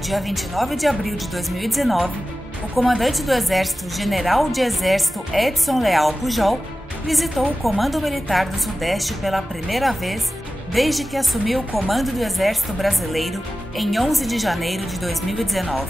dia 29 de abril de 2019, o comandante do Exército, General de Exército Edson Leal Pujol, visitou o Comando Militar do Sudeste pela primeira vez desde que assumiu o comando do Exército Brasileiro em 11 de janeiro de 2019.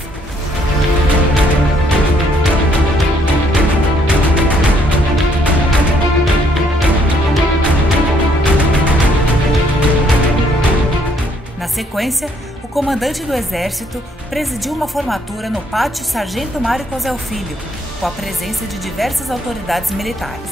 Sequência, o comandante do Exército presidiu uma formatura no pátio Sargento Mário Cosel Filho, com a presença de diversas autoridades militares.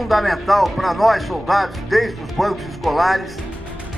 Fundamental para nós soldados, desde os bancos escolares,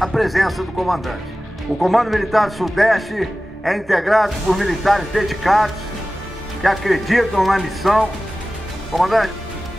a presença do comandante. O Comando Militar do Sudeste é integrado por militares dedicados que acreditam na missão. Comandante,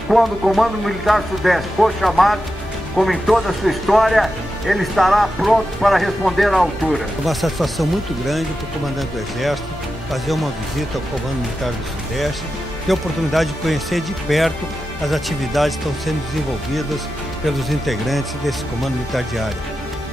quando o Comando Militar do Sudeste for chamado, como em toda a sua história, ele estará pronto para responder à altura. Uma satisfação muito grande para o comandante do Exército fazer uma visita ao Comando Militar do Sudeste, ter a oportunidade de conhecer de perto as atividades estão sendo desenvolvidas pelos integrantes desse Comando Militar Diário.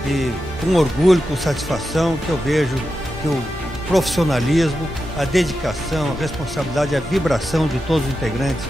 E com orgulho, com satisfação, que eu vejo que o profissionalismo, a dedicação, a responsabilidade, a vibração de todos os integrantes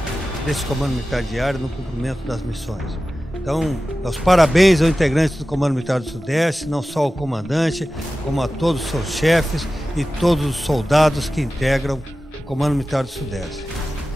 desse Comando Militar Diário no cumprimento das missões. Então, os parabéns aos integrantes do Comando Militar do Sudeste, não só ao comandante, como a todos os seus chefes e todos os soldados que integram o Comando Militar do Sudeste.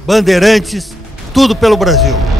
Bandeirantes, tudo pelo Brasil.